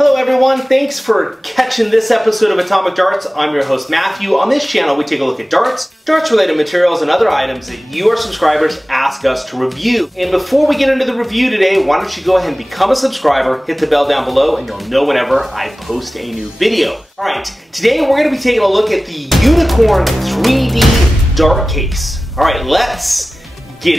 Hello everyone, thanks for catching this episode of Atomic Darts. I'm your host Matthew. On this channel we take a look at darts, darts related materials, and other items that you, subscribers, ask us to review. And before we get into the review today, why don't you go ahead and become a subscriber, hit the bell down below, and you'll know whenever I post a new video. Alright, today we're going to be taking a look at the Unicorn 3D dart case. Alright, let's get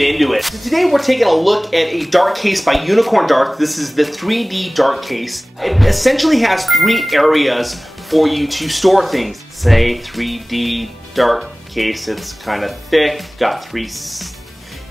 into it. So today we're taking a look at a dart case by Unicorn Darts. This is the 3D dart case. It essentially has three areas for you to store things. Say 3D dart case, it's kind of thick, got three,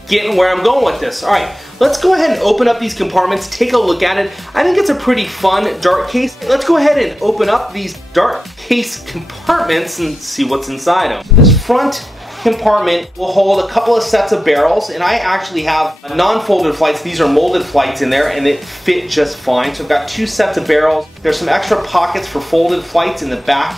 getting where I'm going with this. All right, let's go ahead and open up these compartments, take a look at it. I think it's a pretty fun dart case. Let's go ahead and open up these dart case compartments and see what's inside them. This front compartment will hold a couple of sets of barrels and I actually have non-folded flights. These are molded flights in there and it fit just fine. So I've got two sets of barrels. There's some extra pockets for folded flights in the back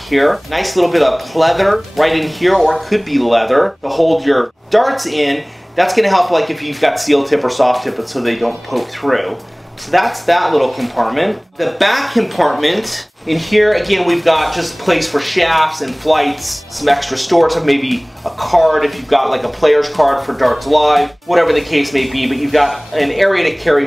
here. Nice little bit of pleather right in here or it could be leather to hold your darts in. That's gonna help like if you've got steel tip or soft tip so they don't poke through. So that's that little compartment. The back compartment, in here again we've got just place for shafts and flights, some extra storage, maybe a card if you've got like a player's card for Darts Live, whatever the case may be, but you've got an area to carry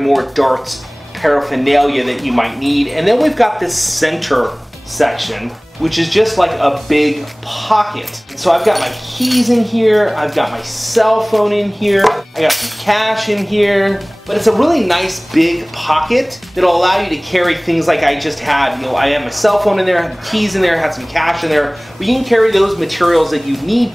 more darts paraphernalia that you might need. And then we've got this center section which is just like a big pocket. So I've got my keys in here, I've got my cell phone in here, I got some cash in here, but it's a really nice big pocket that'll allow you to carry things like I just had. You know, I have my cell phone in there, I have keys in there, I had some cash in there, but you can carry those materials that you need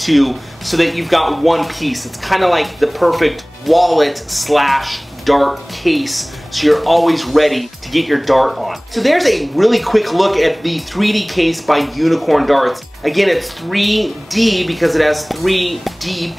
to so that you've got one piece. It's kind of like the perfect wallet slash dart case so you're always ready get your dart on. So there's a really quick look at the 3D case by Unicorn Darts. Again, it's 3D because it has three deep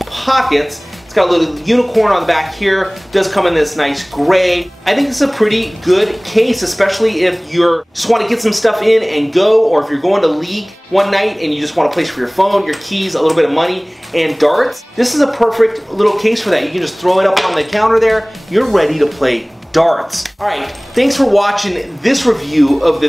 pockets It's got a little unicorn on the back here. Does come in this nice gray. I think it's a pretty good case, especially if you're just want to get some stuff in and go, or if you're going to league one night and you just want a place for your phone, your keys, a little bit of money, and darts. This is a perfect little case for that. You can just throw it up on the counter there. You're ready to play darts. Alright, thanks for watching this review of the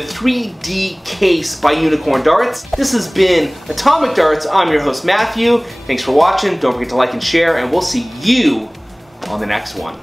3D case by Unicorn Darts. This has been Atomic Darts. I'm your host Matthew. Thanks for watching. Don't forget to like and share and we'll see you on the next one.